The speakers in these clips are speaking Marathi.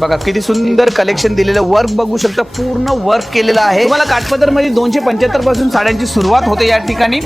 बघा किती सुंदर कलेक्शन दिलेलं वर्क बघू शकता पूर्ण वर्क केलेलं आहे. तुम्हाला काठपदरमध्ये दोनशे पंच्याहत्तरपासून साड्यांची सुरुवात होते या ठिकाणी.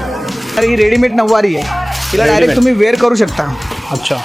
तर ही रेडीमेड नऊवारी आहे. तिला डायरेक्ट. तुम्ही वेअर करू शकता. अच्छा.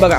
बघा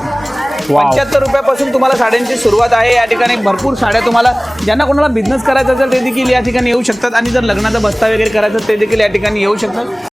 पंच्याहत्तर रुपयापासून तुम्हाला साड्यांची सुरुवात आहे. या ठिकाणी भरपूर साड्या तुम्हाला ज्यांना कोणाला बिझनेस करायचा असेल ते देखील या ठिकाणी येऊ शकतात. आणि जर लग्नाचा बस्ता वगैरे करायचा ते देखील या ठिकाणी येऊ शकतात.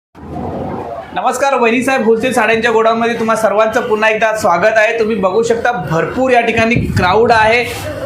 नमस्कार वहिनी साहेब होलसेल साड्यांच्या गोडाऊनमध्ये तुम्हा सर्वांचं पुन्हा एकदा स्वागत आहे. तुम्ही बघू शकता भरपूर या ठिकाणी क्राऊड आहे.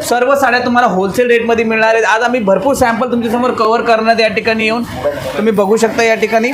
सर्व साड्या तुम्हाला होलसेल रेटमध्ये मिळणार आहेत. आज आम्ही भरपूर सॅम्पल तुमच्यासमोर कव्हर करण्यात या ठिकाणी येऊन तुम्ही बघू शकता या ठिकाणी.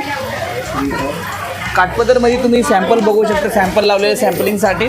काठपदरमध्ये तुम्ही सॅम्पल बघू शकता सॅम्पल लावलेले सॅम्पलिंगसाठी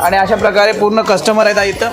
आणि अशा प्रकारे पूर्ण कस्टमर आहेत इथं.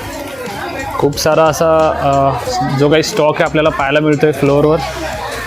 खूप सारा असा जो काही स्टॉक आहे आपल्याला पाहायला मिळतोय फ्लोअरवर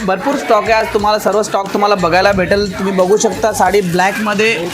भरपूर स्टॉक आहे. आज तुम्हाला सर्व स्टॉक तुम्हाला बघायला भेटेल. तुम्ही बघू शकता साडी ब्लॅकमध्ये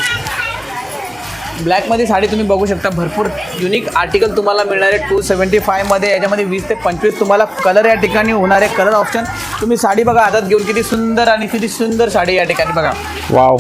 ब्लॅकमध्ये साडी तुम्ही बघू शकता. भरपूर युनिक आर्टिकल तुम्हाला मिळणार आहे. टू सेवन्टी फायमध्ये याच्यामध्ये वीस ते पंचवीस तुम्हाला कलर या ठिकाणी होणार आहे. कलर ऑप्शन तुम्ही साडी बघा. हातात घेऊन किती सुंदर आणि किती सुंदर साडी या ठिकाणी बघा. वाव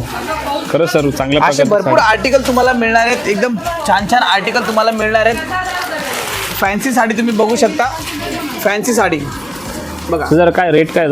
खरंच सर चांगल्या असे भरपूर. आर्टिकल तुम्हाला मिळणार आहेत. एकदम छान छान आर्टिकल तुम्हाला मिळणार आहेत. फॅन्सी साडी तुम्ही बघू शकता. फॅन्सी साडी. बघा. जरा काय रेट काय?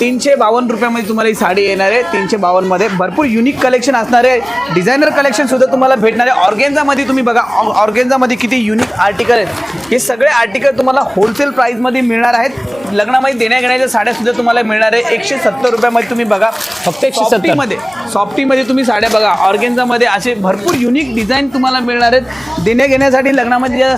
तीनशे बावन्न रुपयामध्ये तुम्हाला ही साडी येणार आहे. तीनशे बावन्नमध्ये भरपूर युनिक कलेक्शन असणार आहे. डिझायनर कलेक्शन सुद्धा तुम्हाला भेटणार आहे. ऑर्गेन्झामध्ये तुम्ही बघा ऑर्गेन्झामध्ये किती युनिक आर्टिकल आहेत. हे सगळे आर्टिकल तुम्हाला होलसेल प्राईसमध्ये मिळणार आहेत. लग्नामध्ये देण्या घेण्याच्या साड्या सुद्धा तुम्हाला मिळणार आहे. एकशे सत्तर रुपयामध्ये तुम्ही बघा. फक्त 170. सॉफ्टीमध्ये सॉफ्टीमध्ये तुम्ही साड्या बघा. ऑर्गेन्झामध्ये असे भरपूर युनिक डिझाईन तुम्हाला मिळणार आहेत. देण्या घेण्यासाठी लग्नामध्ये ज्या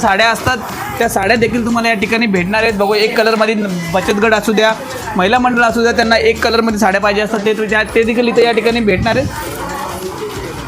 साड्या असतात त्या साड्या देखील तुम्हाला या ठिकाणी भेटणार आहेत. बघू एक कलरमध्ये बचत गट असू द्या. महिला मंडळ असू द्या त्यांना एक कलरमध्ये साड्या पाहिजे असतात ते तुझ्या ते देखील इथे या ठिकाणी भेटणार आहेत.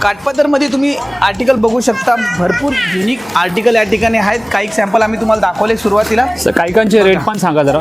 काठपदरमध्ये तुम्ही आर्टिकल बघू शकता. भरपूर युनिक आर्टिकल या ठिकाणी आहेत. काही सॅम्पल आम्ही तुम्हाला दाखवले सुरुवातीला. काहींचे रेट पण सांगा जरा.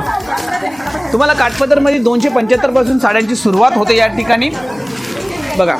तुम्हाला काठपदरमध्ये दोनशे पंच्याहत्तरपासून साड्यांची सुरुवात होते या ठिकाणी. बघा.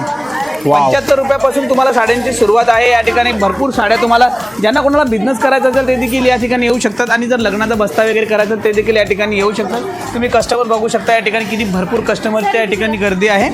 पंच्याहत्तर रुपयापासून तुम्हाला साड्यांची सुरुवात आहे. या ठिकाणी भरपूर साड्या तुम्हाला ज्यांना कोणाला बिझनेस करायचा असेल ते देखील या ठिकाणी येऊ शकतात. आणि जर लग्नाचा बस्ता वगैरे करायचा असेल ते देखील या ठिकाणी येऊ शकतात. तुम्ही कस्टमर बघू शकता या ठिकाणी किती भरपूर कस्टमरच्या या ठिकाणी गर्दी आहे.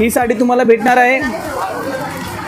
ही साडी तुम्हाला भेटणार आहे.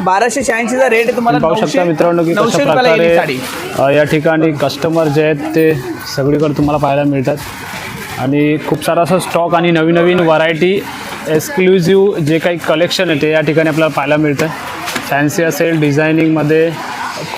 बाराशे शहाऐंशीचा रेट तुम्हाला पाहू शकता मित्रांनो की कशा प्रकारे या ठिकाणी कस्टमर जे आहेत ते सगळीकडे तुम्हाला पाहायला मिळतात. आणि खूप सारा असं स्टॉक आणि नवीन नवीन व्हरायटी एक्सक्लुझिव्ह जे काही कलेक्शन आहे ते या ठिकाणी आपल्याला पाहायला मिळतं. फॅन्सी असेल डिझायनिंगमध्ये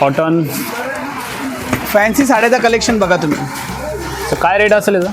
कॉटन फॅन्सी साड्याचं कलेक्शन बघा तुम्ही. तर काय रेट असेल याचा?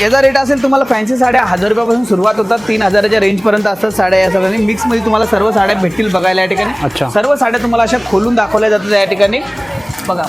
याचा रेट असेल तुम्हाला फॅन्सी साड्या हजार रुपयापासून सुरुवात होतात तीन हजाराच्या रेंजपर्यंत असतात साड्या या सगळ्यांनी. मिक्समध्ये तुम्हाला सर्व साड्या भेटतील बघायला या ठिकाणी. अच्छा. सर्व साड्या तुम्हाला अशा खोलून दाखवल्या जातात या ठिकाणी. बघा.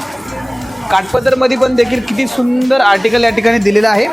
काठपदरमध्ये पण देखील किती सुंदर आर्टिकल या ठिकाणी दिलेलं आहे.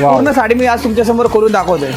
पूर्ण साडी मी आज तुमच्यासमोर खोलून दाखवतोय.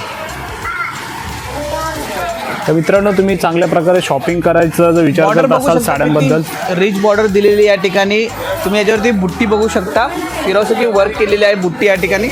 तर मित्रांनो तुम्ही चांगल्या प्रकारे शॉपिंग करायचं जर विचार करत असाल साड्यांबद्दल. रिच बॉर्डर दिलेली या ठिकाणी. तुम्ही याच्यावरती बुट्टी बघू शकता. फिरॉसॉफी वर्क केलेली आहे बुट्टी या ठिकाणी.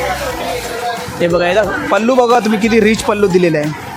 हे बघा याचा पल्लू बघा तुम्ही किती रिच पल्लू दिलेला आहे.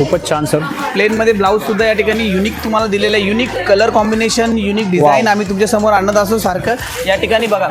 खूपच छान सर. प्लेनमध्ये ब्लाऊज सुद्धा या ठिकाणी युनिक तुम्हाला दिलेलं आहे. Unique colour combination unique design आम्ही तुमच्यासमोर आणत असतो सारखं. या ठिकाणी बघा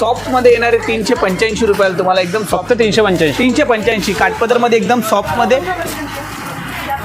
सॉफ्टमध्ये येणारे तीनशे पंच्याऐंशी रुपयाला तुम्हाला एकदम सॉफ्ट तीनशे पंच्याऐंशी. तीनशे पंच्याऐंशी. काठपदरमध्ये एकदम सॉफ्टमध्ये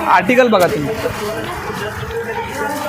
आर्टिकल बघा तुम्ही.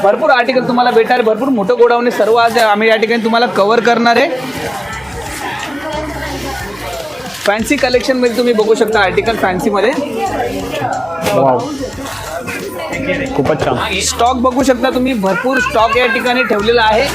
भरपूर आर्टिकल तुम्हाला भेटणार. भरपूर मोठं आहे. सर्व आज आम्ही या ठिकाणी तुम्हाला कव्हर करणार आहे. फॅन्सी कलेक्शनमध्ये तुम्ही बघू शकता आर्टिकल फॅन्सीमध्ये वाव खूपच छान. स्टॉक बघू शकता तुम्ही. भरपूर स्टॉक या ठिकाणी ठेवलेला आहे.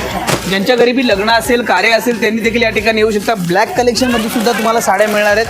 ज्यांच्या घरी बी लग्न असेल कार्य असेल त्यांनी देखील या ठिकाणी येऊ शकता. ब्लॅक कलेक्शनमध्ये सुद्धा तुम्हाला साड्या मिळणार आहेत.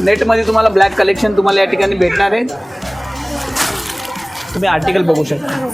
नेटमध्ये तुम्हाला ब्लॅक कलेक्शन तुम्हाला या ठिकाणी भेटणार आहे. तुम्ही आर्टिकल बघू शकता.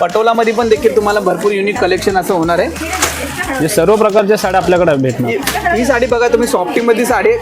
पटोलामध्ये पण देखील तुम्हाला भरपूर युनिक कलेक्शन असं होणार आहे. म्हणजे सर्व प्रकारच्या साड्या आपल्याकडे भेटणार. ही- ही साडी बघा तुम्ही सॉफ्टीमध्ये साडी आहे.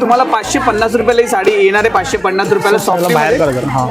तुम्हाला पाचशे पन्नास रुपयाला ही साडी येणार आहे पाचशे पन्नास रुपयाला बाहेर सॉफ्टी जरा. हां.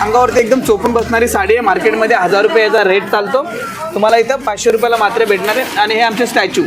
अंगावरती एकदम चोपून बसणारी साडी आहे मार्केटमध्ये हजार रुपये याचा रेट चालतो. तुम्हाला इथं पाचशे रुपयाला मात्र भेटणार आहे. आणि हे आमचे स्टॅच्यू.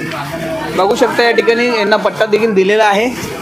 बघू शकता या ठिकाणी यांना पट्टा देखील दिलेला आहे.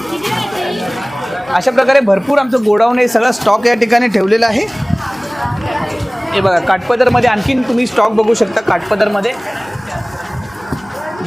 अशा प्रकारे भरपूर आमचं गोडाऊन आहे सगळा स्टॉक या ठिकाणी ठेवलेला आहे. हे बघा काठपदरमध्ये आणखीन तुम्ही स्टॉक बघू शकता काठपदरमध्ये.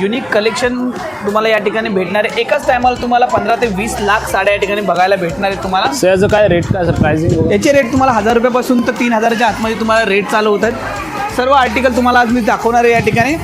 युनिक कलेक्शन तुम्हाला या ठिकाणी भेटणार आहे. एकाच टायमाला तुम्हाला पंधरा ते वीस लाख साड्या या ठिकाणी बघायला भेटणार आहेत तुम्हाला. सो याचं काय रेट काय सर प्राइसिंग याचे रेट तुम्हाला हजार रुपयापासून तर तीन हजाराच्या आतमध्ये तुम्हाला रेट चालू होत आहेत सर्व आर्टिकल तुम्हाला आज मी दाखवणार आहे या ठिकाणी.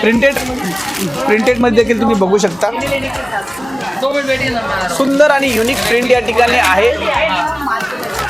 प्रिंटेड प्रिंटेडमध्ये देखील तुम्ही बघू शकता. सुंदर आणि युनिक प्रिंट या ठिकाणी आहे.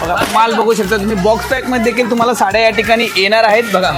बघा माल बघू शकता तुम्ही. बॉक्स पॅकमध्ये देखील तुम्हाला साड्या या ठिकाणी येणार आहेत. बघा.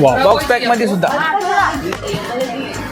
बॉक्स पॅकमध्ये सुद्धा.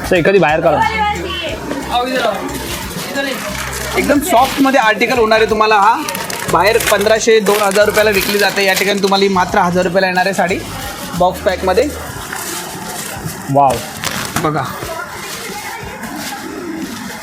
सर एखादी बाहेर काढा. एकदम सॉफ्टमध्ये आर्टिकल होणार आहे तुम्हाला हा. बाहेर पंधराशे दोन हजार रुपयाला विकली जाते. या ठिकाणी तुम्हाला ही मात्र हजार रुपयाला येणार आहे साडी. बॉक्स पॅकमध्ये वाव बघा.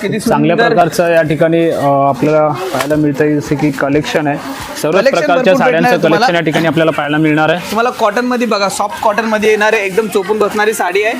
किती चांगल्या प्रकारचं या ठिकाणी आपल्याला पाहायला मिळतं जसे की कलेक्शन आहे. सर्व Collection प्रकारच्या भरपूर भेटणार साड्यांचं आहे. तुम्हाला. कलेक्शन या ठिकाणी आपल्याला पाहायला मिळणार आहे. तुम्हाला कॉटनमध्ये बघा सॉफ्ट कॉटनमध्ये येणार आहे एकदम चोपून बसणारी साडी आहे.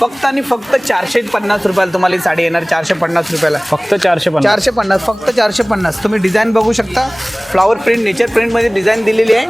फक्त आणि फक्त चारशे पन्नास रुपयाला तुम्हाला ही साडी येणार चारशे पन्नास रुपयाला. फक्त चारशे पन्नास. चारशे पन्नास फक्त चारशे पन्नास. तुम्ही डिझाईन बघू शकता. फ्लॉवर प्रिंट नेचर प्रिंटमध्ये डिझाईन दिलेली आहे.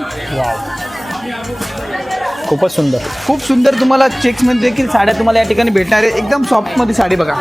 खूपच सुंदर. खूप सुंदर तुम्हाला चेक्समध्ये देखील साड्या तुम्हाला या ठिकाणी भेटणार आहे एकदम सॉफ्टमध्ये साडी बघा.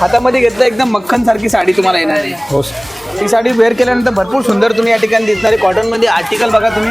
हातामध्ये घेतलं एकदम मक्खनसारखी साडी तुम्हाला येणार आहे. हो सर ही साडी वेअर केल्यानंतर भरपूर सुंदर तुम्ही या ठिकाणी दिसणार आहे. कॉटनमध्ये आर्टिकल बघा तुम्ही.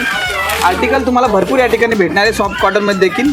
आर्टिकल तुम्हाला भरपूर या ठिकाणी भेटणार आहे सॉफ्ट कॉटनमध्ये देखील.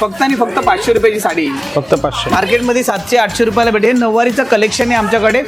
फक्त आणि फक्त पाचशे रुपयाची साडी. फक्त पाचशे. मार्केटमध्ये सातशे आठशे रुपयाला भेटेल. नऊवारीचं कलेक्शन आहे आमच्याकडे.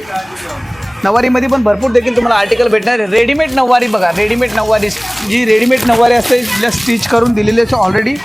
नऊवारीमध्ये पण भरपूर देखील तुम्हाला आर्टिकल भेटणार आहे. रेडीमेड नऊवारी बघा. रेडीमेड नऊवारी. जी रेडीमेड नऊवारी असते जिला स्टिच करून दिलेली असते ऑलरेडी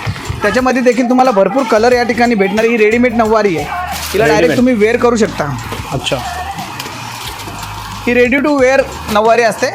त्याच्यामध्ये देखील तुम्हाला भरपूर कलर या ठिकाणी भेटणार ही रेडीमेड नऊवारी आहे. तिला डायरेक्ट. तुम्ही वेअर करू शकता. अच्छा. ही रेडी टू वेअर नऊवारी असते.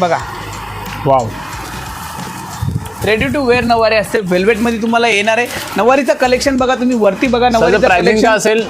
बघा. वाव रेडी टू वेअर नऊवारी असते. वेल्वेटमध्ये तुम्हाला येणार आहे. नऊवारीचं कलेक्शन बघा तुम्ही. वरती बघा pricing काय असेल?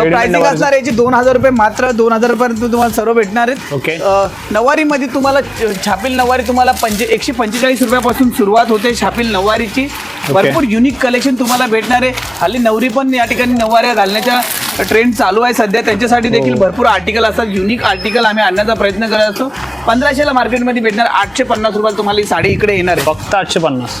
नऊवारीचं? असणार याची दोन हजार रुपये मात्र दोन हजार रुपयापर्यंत तुम्हाला सर्व भेटणार आहेत. Okay. अ, नऊवारीमध्ये तुम्हाला छापील नऊवारी तुम्हाला पंचे एकशे पंचेचाळीस रुपयापासून सुरुवात होते छापील नऊवारीची. भरपूर युनिक कलेक्शन तुम्हाला भेटणार आहे. हल्ली नवरी पण या ठिकाणी नऊवाऱ्या घालण्याच्या ट्रेंड चालू आहे सध्या. त्यांच्यासाठी देखील हो. भरपूर आर्टिकल असतात. युनिक आर्टिकल आम्ही आणण्याचा प्रयत्न करत असतो. पंधराशेला मार्केटमध्ये भेटणार आठशे पन्नास रुपयाला तुम्हाला ही साडी इकडे येणार आहे. फक्त आठशे पन्नास.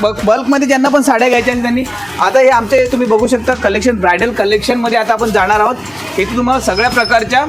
बल्क बल्कमध्ये ज्यांना पण साड्या घ्यायच्या आहेत त्यांनी आता हे आमचे तुम्ही बघू शकता कलेक्शन ब्रायडल कलेक्शनमध्ये आता आपण जाणार आहोत. इथे तुम्हाला सगळ्या प्रकारच्या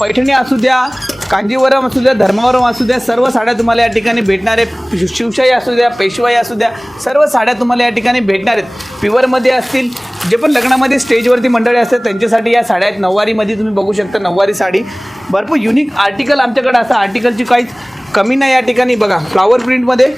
पैठणी असू द्या कांजीवरम असू द्या धर्मावरम असू द्या सर्व साड्या तुम्हाला या ठिकाणी भेटणार आहे शिव- शिवशाही असू द्या पेशवाई असू द्या सर्व साड्या तुम्हाला या ठिकाणी भेटणार आहेत. प्युअरमध्ये असतील जे पण लग्नामध्ये स्टेजवरती मंडळी असतात त्यांच्यासाठी या साड्या आहेत. नऊवारीमध्ये तुम्ही बघू शकता नऊवारी साडी. भरपूर युनिक आर्टिकल आमच्याकडे असं आर्टिकलची काहीच कमी नाही या ठिकाणी बघा. फ्लावर प्रिंटमध्ये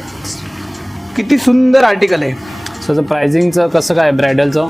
किती सुंदर आर्टिकल आहे. सर प्राइसिंगचं कसं काय ब्रायडलचं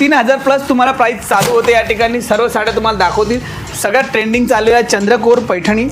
तीन हजार प्लस तुम्हाला प्राईस चालू होते या ठिकाणी. सर्व साड्या तुम्हाला दाखवतील. सगळ्यात ट्रेंडिंग चाललेलं आहे चंद्रकोर पैठणी.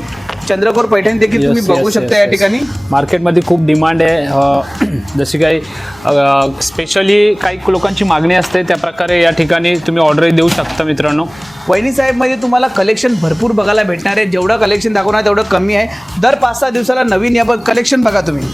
चंद्रकोर पैठणी देखील तुम्ही बघू शकता या. ठिकाणी. मार्केटमध्ये खूप डिमांड आहे. जशी काही स्पेशली काही लोकांची मागणी असते त्या प्रकारे या ठिकाणी तुम्ही ऑर्डर देऊ शकता मित्रांनो. वहिनी साहेबमध्ये तुम्हाला कलेक्शन भरपूर बघायला भेटणार आहे. जेवढं कलेक्शन दाखवणार तेवढं कमी आहे. दर पाच सहा दिवसाला नवीन या कलेक्शन बघा तुम्ही.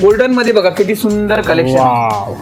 गोल्डनमध्ये बघा किती सुंदर कलेक्शन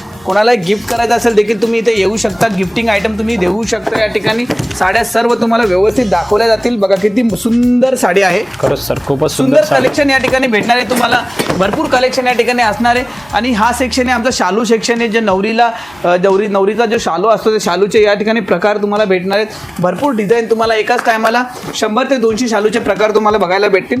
कोणाला गिफ्ट करायचं असेल देखील तुम्ही इथे येऊ शकता. गिफ्टिंग आयटम तुम्ही देऊ शकता या ठिकाणी. साड्या सर्व तुम्हाला व्यवस्थित दाखवल्या जातील. बघा किती सुंदर साडी आहे. खरंच सर खूपच सुंदर. कलेक्शन या ठिकाणी भेटणार आहे. तुम्हाला भरपूर कलेक्शन या ठिकाणी असणार आहे. आणि हा सेक्शन आहे आमचा शालू सेक्शन आहे. जे नवरीला नवरी नवरीचा जो शालू असतो ते शालूचे या ठिकाणी प्रकार तुम्हाला भेटणार आहेत. भरपूर डिझाईन तुम्हाला एकाच टायमाला शंभर ते दोनशे शालूचे प्रकार तुम्हाला बघायला भेटतील.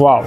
वाव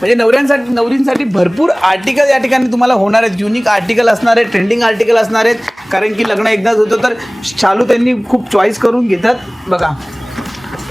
म्हणजे नवऱ्यांसाठी नवरींसाठी भरपूर आर्टिकल या ठिकाणी तुम्हाला होणार आहेत. युनिक आर्टिकल असणार आहेत ट्रेंडिंग आर्टिकल असणार आहेत. कारण की लग्न एकदाच होतं तर शालू त्यांनी खूप चॉईस करून घेतात. बघा.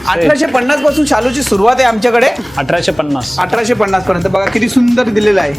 अठराशे पन्नासपासून शालूची सुरुवात आहे आमच्याकडे. अठराशे पन्नास. अठराशे पन्नास पर्यंत. बघा किती सुंदर दिलेलं आहे.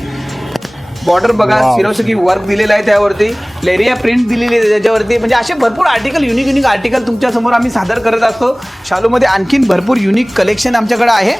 बॉर्डर बघा. सिरोसकी वर्क दिलेलं आहे त्यावरती. लेरिया प्रिंट दिलेली आहे त्याच्यावरती. म्हणजे असे भरपूर आर्टिकल युनिक युनिक आर्टिकल तुमच्यासमोर आम्ही सादर करत असतो. शालूमध्ये आणखीन भरपूर युनिक कलेक्शन आमच्याकडे आहे.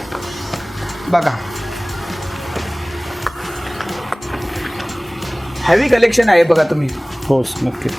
बघा. हॅवी कलेक्शन आहे बघा तुम्ही. हो नक्कीच.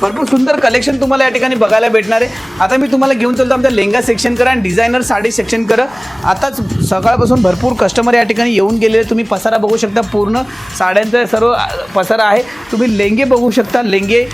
भरपूर सुंदर कलेक्शन तुम्हाला या ठिकाणी बघायला भेटणार आहे. आता मी तुम्हाला घेऊन चालतो आमच्या लेंगा सेक्शन करा आणि डिझायनर साडी सेक्शन करा. आताच सकाळपासून भरपूर कस्टमर या ठिकाणी येऊन गेलेले तुम्ही पसारा बघू शकता पूर्ण साड्यांचा सर्व पसारा आहे. तुम्ही लेंगे बघू शकता. लेंगे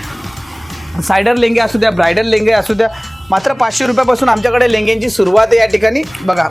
सायडर लेंगे असू द्या ब्रायडल लेंगे असू द्या. मात्र पाचशे रुपयापासून आमच्याकडे लेंग्यांची सुरुवात आहे या ठिकाणी. बघा.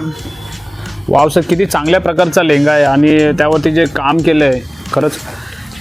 वाव सर किती चांगल्या प्रकारचा लेंगा आहे आणि त्यावरती जे काम केलं आहे खरंच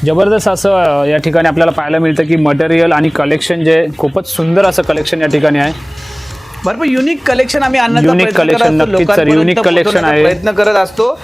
जबरदस्त असं या ठिकाणी आपल्याला पाहायला मिळतं की मटेरियल आणि कलेक्शन जे खूपच सुंदर असं कलेक्शन या ठिकाणी आहे. भरपूर युनिक कलेक्शन आम्ही आणण्याचा Unique प्रयत्न करत collection, असतो, नक्कीच sir. लोकांपर्यंत Unique collection पोहोचवण्याचा आहे. प्रयत्न करत असतो.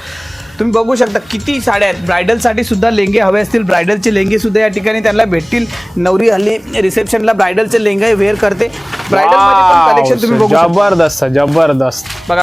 तुम्ही बघू शकता किती साड्या आहेत. ब्रायडलसाठी सुद्धा लेंगे हवे असतील. ब्रायडलचे लेंगे सुद्धा या ठिकाणी त्यांना भेटतील. नवरी हल्ली रिसेप्शनला ब्रायडलचे लेंगे वेअर करते. ब्रायडल Wow, कलेक्शन तुम्ही. बघू शकता. जबरदस्त जबरदस्त. बघा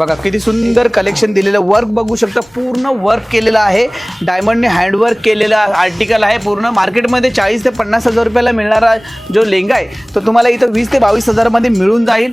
बघा किती सुंदर कलेक्शन दिलेलं वर्क बघू शकता. पूर्ण वर्क केलेलं आहे. डायमंडने हँडवर्क केलेलं आर्टिकल आहे. पूर्ण मार्केटमध्ये चाळीस ते पन्नास हजार रुपयाला मिळणारा जो लेंगा आहे तो तुम्हाला इथं वीस ते बावीस हजारामध्ये मिळून जाईल.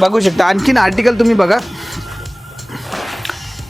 बघू शकता. आणखीन आर्टिकल तुम्ही बघा.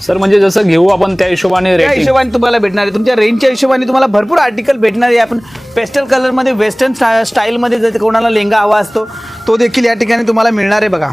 सर म्हणजे जसं घेऊ आपण त्या हिशोबाने त्या हिशोबाने तुम्हाला भेटणार आहे. तुमच्या रेंजच्या हिशोबाने तुम्हाला भरपूर आर्टिकल भेटणार आहे. आपण पेस्टल कलरमध्ये वेस्टर्न स्टा स्टाईलमध्ये जर कोणाला लेंगा हवा असतो तो देखील या ठिकाणी तुम्हाला मिळणार आहे बघा.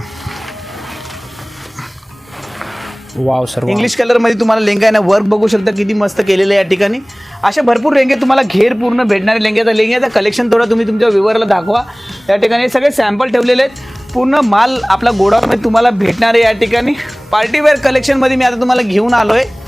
वाव सर इंग्लिश कलरमध्ये तुम्हाला लेंगा आहे ना वर्क बघू शकता किती मस्त केलेलं आहे या ठिकाणी. अशा भरपूर लेंगे तुम्हाला घेर पूर्ण भेटणारे लेंग्याचा लेंग्याचा कलेक्शन थोडं तुम्ही तुमच्या विवरला दाखवा. त्या ठिकाणी सगळे सॅम्पल ठेवलेले आहेत. पूर्ण माल आपला गोडाऊनमध्ये तुम्हाला भेटणार आहे या ठिकाणी. पार्टीवेअर कलेक्शनमध्ये मी आता तुम्हाला घेऊन आलो आहे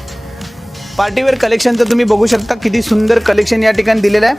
पार्टीवेअर कलेक्शनचं तुम्ही बघू शकता किती सुंदर कलेक्शन या ठिकाणी दिलेलं आहे.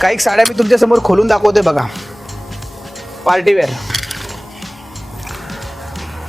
काही साड्या मी तुमच्यासमोर खोलून दाखवते बघा. पार्टीवेअर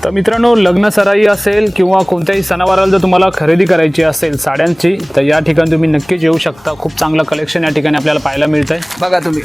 तर मित्रांनो लग्न सराई असेल किंवा कोणत्याही सणावाराला जर तुम्हाला खरेदी करायची असेल साड्यांची तर या ठिकाणी तुम्ही नक्कीच येऊ शकता. खूप चांगलं कलेक्शन या ठिकाणी आपल्याला पाहायला मिळत आहे बघा तुम्ही.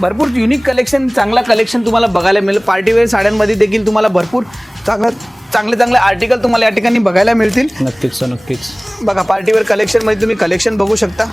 भरपूर युनिक कलेक्शन चांगला कलेक्शन तुम्हाला बघायला मिळेल. पार्टीवेअर साड्यांमध्ये देखील तुम्हाला भरपूर चांगलं चांगले चांगले आर्टिकल तुम्हाला या ठिकाणी बघायला मिळतील. नक्कीच सर नक्कीच. बघा पार्टीवेअर कलेक्शनमध्ये तुम्ही कलेक्शन बघू शकता.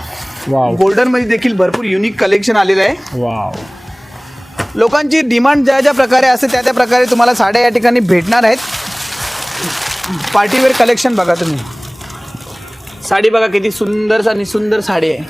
वाव गोल्डनमध्ये देखील भरपूर युनिक कलेक्शन आलेलं आहे. वाव लोकांची डिमांड ज्या ज्या प्रकारे असते त्या त्या प्रकारे तुम्हाला साड्या या ठिकाणी भेटणार आहेत. पार्टीवेअर कलेक्शन बघा तुम्ही. साडी बघा किती सुंदर आणि सुंदर साडी आहे.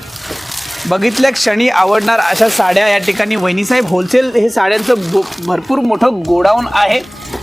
बघितल्या क्षणी आवडणार अशा साड्या या ठिकाणी वहिनीसाहेब होलसेल हे साड्यांचं गो भरपूर मोठं गोडाऊन आहे.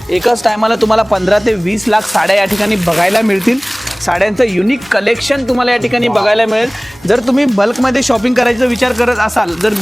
एकाच टायमाला तुम्हाला पंधरा ते वीस लाख साड्या या ठिकाणी बघायला मिळतील. साड्यांचं युनिक कलेक्शन तुम्हाला या ठिकाणी बघायला मिळेल. जर तुम्ही बल्कमध्ये शॉपिंग करायचा विचार करत असाल जर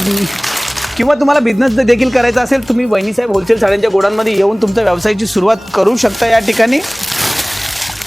किंवा तुम्हाला बिझनेस देखील करायचा असेल तुम्ही वहिनीसाहेब होलसेल साड्यांच्या गोडांमध्ये येऊन तुमच्या व्यवसायाची सुरुवात करू शकता या ठिकाणी.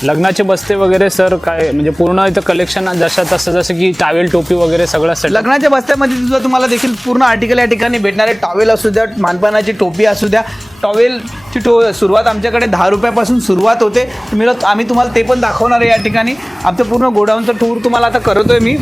लग्नाचे बस्ते वगैरे सर काय म्हणजे पूर्ण इथं कलेक्शन जशा तसं जसं की टावेल टोपी वगैरे सगळं सेट लग्नाच्या बस्त्यामध्ये सुद्धा तुम्हाला देखील पूर्ण आर्टिकल या ठिकाणी भेटणार आहे टॉवेल असू द्या मानपानाची टोपी असू द्या. टॉवेलची टो सुरुवात आमच्याकडे दहा रुपयापासून सुरुवात होते. तुम्ही आम्ही तुम्हाला ते पण दाखवणार आहे या ठिकाणी. आमचं पूर्ण गोडाऊनचं टूर तुम्हाला आता करतोय मी.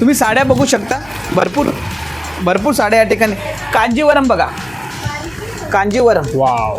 तुम्ही साड्या बघू शकता. भरपूर भरपूर साड्या या ठिकाणी. कांजीवरम बघा. कांजीवरम. वाव.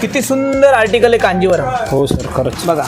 किती सुंदर आर्टिकल आहे कांजीवरम. हो सर खरंच. बघा.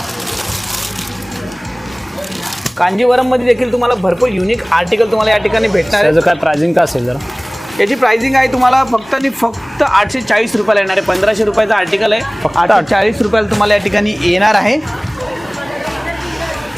कांजीवरममध्ये देखील तुम्हाला भरपूर युनिक आर्टिकल तुम्हाला या ठिकाणी भेटणार आहे. त्याचं काय प्राइसिंग का असेल जरा? याची प्राइसिंग आहे तुम्हाला फक्त आणि फक्त आठशे चाळीस रुपयाला येणार आहे. पंधराशे रुपयाचं आर्टिकल आहे. फक्त आठशे चाळीस रुपयाला तुम्हाला या ठिकाणी येणार आहे.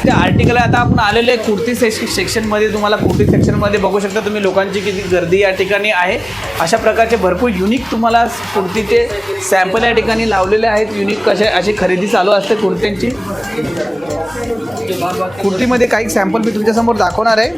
ते आर्टिकल आता आपण आलेले कुर्ती सेक्श सेक्शनमध्ये तुम्हाला कुर्ती सेक्शनमध्ये बघू शकता तुम्ही लोकांची किती गर्दी या ठिकाणी आहे. अशा प्रकारचे भरपूर युनिक तुम्हाला कुर्तीचे सॅम्पल या ठिकाणी लावलेले आहेत. युनिक कसे अशी खरेदी चालू असते कुर्त्यांची. कुर्तीमध्ये काही सॅम्पल मी तुमच्यासमोर दाखवणार आहे.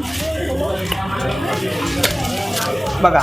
बघा.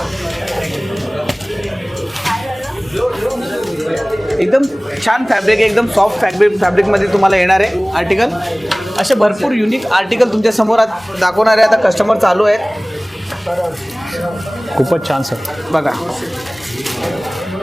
एकदम छान फॅब्रिक आहे एकदम सॉफ्ट फॅब्रिक फॅब्रिकमध्ये तुम्हाला येणार आहे आर्टिकल असे भरपूर युनिक आर्टिकल तुमच्यासमोर आज दाखवणार आहे. आता कस्टमर चालू आहेत. खूपच छान सर बघा.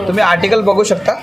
तुम्ही आर्टिकल बघू शकता.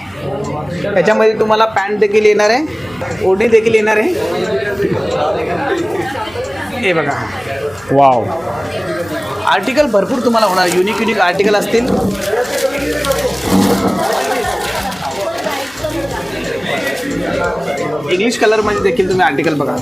त्याच्यामध्ये तुम्हाला पॅन्ट देखील येणार आहे. ओढणी देखील येणार आहे. हे बघा. वाव आर्टिकल भरपूर तुम्हाला होणार. युनिक युनिक आर्टिकल असतील. इंग्लिश कलरमध्ये देखील तुम्ही आर्टिकल बघा.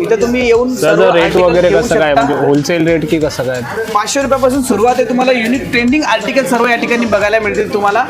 इथं तुम्ही येऊन रेट वगैरे कसं काय. म्हणजे होलसेल रेट की कसं काय? पाचशे रुपयापासून सुरुवात आहे. तुम्हाला युनिक ट्रेंडिंग आर्टिकल सर्व या ठिकाणी बघायला मिळतील तुम्हाला.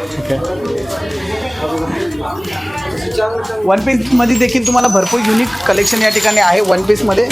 वन पीसमध्ये देखील तुम्हाला भरपूर युनिक कलेक्शन या ठिकाणी आहे वन पीसमध्ये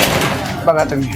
बघा तुम्ही.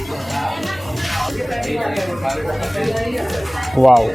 वाव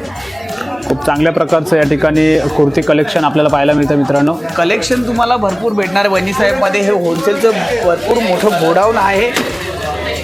खूप चांगल्या प्रकारचं या ठिकाणी कुर्ती कलेक्शन आपल्याला पाहायला मिळतं मित्रांनो. कलेक्शन तुम्हाला भरपूर भेटणार आहे. वहिनीसाहेबमध्ये हे होलसेलचं भरपूर मोठं गोडाऊन आहे.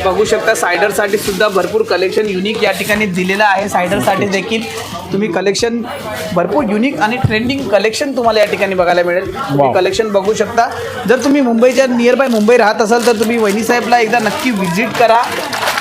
बघू शकता सायडरसाठी सुद्धा भरपूर कलेक्शन युनिक या ठिकाणी दिलेलं आहे. सायडरसाठी देखील तुम्ही कलेक्शन भरपूर युनिक आणि ट्रेंडिंग कलेक्शन तुम्हाला या ठिकाणी बघायला मिळेल. तुम्ही. कलेक्शन बघू शकता. जर तुम्ही मुंबईच्या नियर बाय मुंबई राहत असाल तर तुम्ही वहिनी साहेबला एकदा नक्की व्हिजिट करा.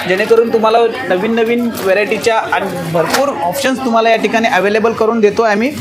जेणेकरून तुम्हाला नवीन नवीन व्हेरायटीच्या आणि भरपूर ऑप्शन्स तुम्हाला या ठिकाणी अवेलेबल करून देतो आहे आम्ही.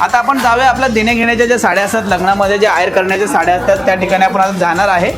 आता आपण जाऊया आपल्या देण्या घेण्याच्या ज्या साड्या असतात लग्नामध्ये ज्या आयर करण्याच्या साड्या असतात त्या ठिकाणी आपण आता जाणार आहे.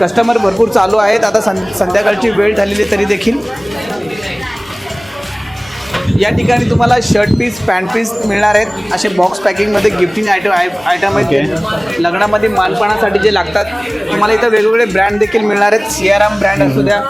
कस्टमर भरपूर चालू आहेत. आता सं संध्याकाळची वेळ झालेली तरी देखील. या ठिकाणी तुम्हाला शर्ट पीस पॅन्ट पीस मिळणार आहेत. असे बॉक्स पॅकिंगमध्ये गिफ्टिंग आयटम आयटम आहेत. लग्नामध्ये मानपाणासाठी जे लागतात तुम्हाला इथं वेगवेगळे ब्रँड देखील मिळणार आहेत. सियाराम ब्रँड असू द्या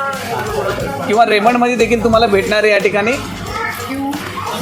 किंवा रेमंडमध्ये देखील तुम्हाला भेटणार आहे या ठिकाणी.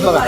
बघा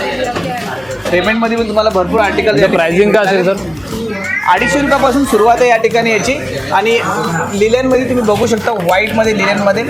रेमंडमध्ये पण तुम्हाला भरपूर आर्टिकल प्राइसिंग काय असेल सर अडीचशे रुपयापासून सुरुवात आहे या ठिकाणी याची. आणि लिलेनमध्ये तुम्ही बघू शकता व्हाईटमध्ये लिलेनमध्ये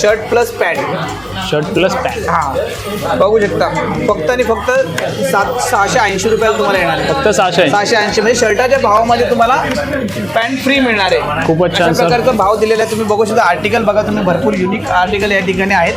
shirt plus pant shirt plus pant हां. बघू शकता. फक्त आणि फक्त सात सहाशे ऐंशी रुपयाला तुम्हाला येणार आहे. फक्त सहाशे. सहाशे ऐंशी म्हणजे शर्टाच्या भावामध्ये तुम्हाला पॅन्ट फ्री मिळणार आहे. खूपच छान. प्रकारचा भाव दिलेला आहे. तुम्ही बघू शकता आर्टिकल बघा तुम्ही भरपूर युनिक आर्टिकल या ठिकाणी आहेत.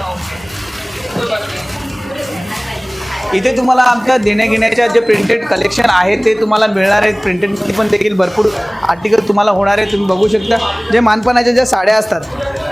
इथे तुम्हाला आमच्या देण्या घेण्याच्या जे प्रिंटेड कलेक्शन आहे ते तुम्हाला मिळणार आहेत. प्रिंटेडमध्ये पण देखील भरपूर आर्टिकल तुम्हाला होणार आहे तुम्ही बघू शकता. जे मानपणाच्या ज्या साड्या असतात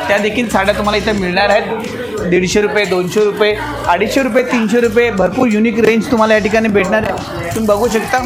त्या देखील साड्या तुम्हाला इथे मिळणार आहेत. दीडशे रुपये दोनशे रुपये अडीचशे रुपये तीनशे रुपये भरपूर युनिक रेंज तुम्हाला या ठिकाणी भेटणार आहे. तुम्ही बघू शकता.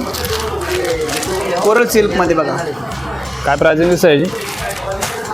कोरल सिल्कमध्ये बघा. काय प्राइसिंग आहे याची?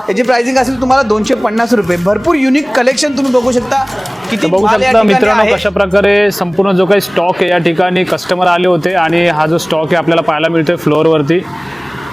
याची प्राइसिंग असेल तुम्हाला दोनशे पन्नास रुपये. भरपूर युनिक कलेक्शन तुम्ही बघू शकता. किती बघू माल या शकता ठिकाणी मित्रांनो आहे. कशा प्रकारे संपूर्ण जो काही स्टॉक आहे या ठिकाणी कस्टमर आले होते आणि हा जो स्टॉक आहे आपल्याला पाहायला मिळतोय फ्लोअरवरती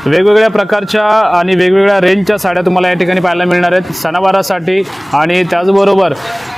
वेगवेगळ्या प्रकारच्या आणि वेगवेगळ्या रेंजच्या साड्या तुम्हाला या ठिकाणी पाहायला मिळणार आहेत. सणावारासाठी आणि त्याचबरोबर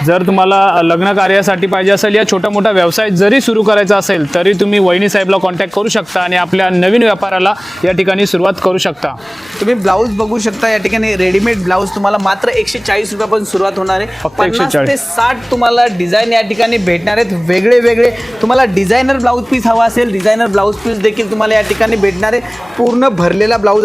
जर तुम्हाला लग्न कार्यासाठी पाहिजे असेल या छोटा मोठा व्यवसाय जरी सुरू करायचा असेल तरी तुम्ही वहिनी साहेबला कॉन्टॅक्ट करू शकता आणि आपल्या नवीन व्यापाराला या ठिकाणी सुरुवात करू शकता. तुम्ही ब्लाऊज बघू शकता या ठिकाणी रेडीमेड ब्लाऊज तुम्हाला मात्र एकशे चाळीस रुपयापासून सुरुवात होणार आहे. फक्त पन्नास 140. ते साठ तुम्हाला डिझाईन या ठिकाणी भेटणार आहेत. वेगळे वेगळे. तुम्हाला डिझायनर ब्लाऊज पीस हवा असेल डिझायनर ब्लाऊज पीस देखील तुम्हाला या ठिकाणी भेटणार आहे. पूर्ण भरलेला ब्लाऊज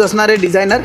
असणार डिझायनर.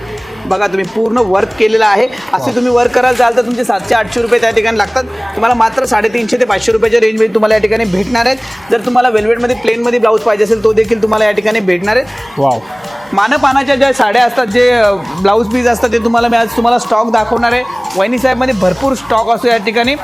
बघा तुम्ही पूर्ण वर्क केलेलं आहे. असे तुम्ही वर्क करायला जाल तर तुमचे सातशे आठशे रुपये त्या ठिकाणी लागतात. तुम्हाला मात्र साडेतीनशे ते पाचशे रुपयाच्या रेंजमध्ये तुम्हाला या ठिकाणी भेटणार आहेत. जर तुम्हाला वेल्वेटमध्ये प्लेनमध्ये ब्लाऊज पाहिजे असेल तो देखील तुम्हाला या ठिकाणी भेटणार आहे वाव. मानपानाच्या ज्या साड्या असतात जे ब्लाऊज पीस असतात ते तुम्हाला मी आज तुम्हाला स्टॉक दाखवणार आहे. वहिनी साहेबमध्ये भरपूर स्टॉक असतो या ठिकाणी.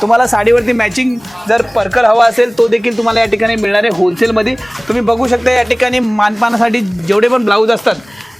तुम्हाला साडीवरती मॅचिंग जर पर्कल हवा असेल तो देखील तुम्हाला या ठिकाणी मिळणार आहे होलसेलमध्ये तुम्ही बघू शकता या ठिकाणी मानपानासाठी जेवढे पण ब्लाऊज असतात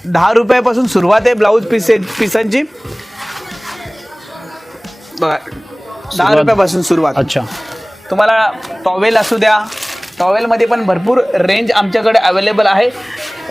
दहा रुपयापासून सुरुवात आहे ब्लाऊज पीस पिसांची बघा दहा रुपयापासून सुरुवात. अच्छा. तुम्हाला टॉवेल असू द्या टॉवेलमध्ये पण भरपूर रेंज आमच्याकडे अवेलेबल आहे.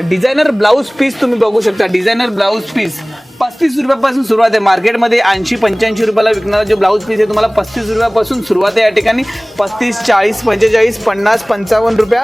डिझायनर ब्लाऊज पीस तुम्ही बघू शकता. डिझायनर ब्लाऊज पीस पस्तीस रुपयापासून सुरुवात आहे. मार्केटमध्ये ऐंशी पंच्याऐंशी रुपयाला विकणारा जो ब्लाऊज पीस आहे तुम्हाला पस्तीस रुपयापासून सुरुवात आहे या ठिकाणी. पस्तीस चाळीस पंचेचाळीस पन्नास पंचावन्न रुपया.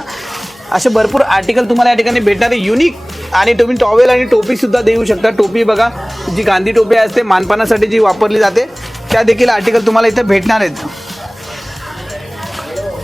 असे भरपूर आर्टिकल तुम्हाला या ठिकाणी भेटणार आहे. युनिक आणि तुम्ही टॉवेल आणि टोपीसुद्धा देऊ शकता. टोपी बघा जी गांधी टोपी असते मानपानासाठी जी वापरली जाते त्या देखील आर्टिकल तुम्हाला इथे भेटणार आहेत.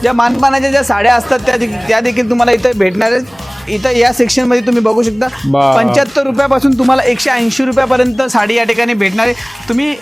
ज्या मानपानाच्या ज्या साड्या असतात त्या त्या देखील तुम्हाला इथं भेटणार आहेत. इथं या सेक्शनमध्ये तुम्ही बघू शकता बा- पंच्याहत्तर रुपयापासून तुम्हाला एकशे ऐंशी रुपयापर्यंत साडी या ठिकाणी भेटणार आहे. तुम्ही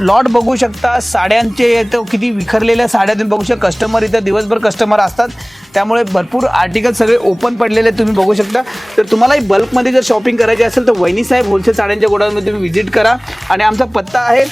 लॉट बघू शकता साड्यांचे इथं किती विखरलेल्या साड्या तुम्ही बघू शकता. कस्टमर इथं दिवसभर कस्टमर असतात. त्यामुळे भरपूर आर्टिकल सगळे ओपन पडलेले तुम्ही बघू शकता. तर तुम्हालाही बल्कमध्ये जर शॉपिंग करायची असेल तर वहिनी साहेब होलसेल साड्यांच्या गोडाऊनमध्ये तुम्ही व्हिजिट करा. आणि आमचा पत्ता आहे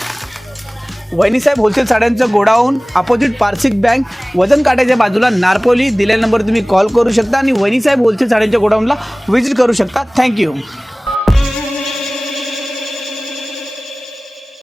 वहिनीसाहेब होलसेल साड्यांचं गोडाऊन अपोजिट पार्सिक बँक वजन काट्याच्या बाजूला नारपोली दिलेला नंबर तुम्ही कॉल करू शकता आणि वहिनीसाहेब होलसेल साड्यांच्या गोडाऊनला व्हिजिट करू शकता. थँक्यू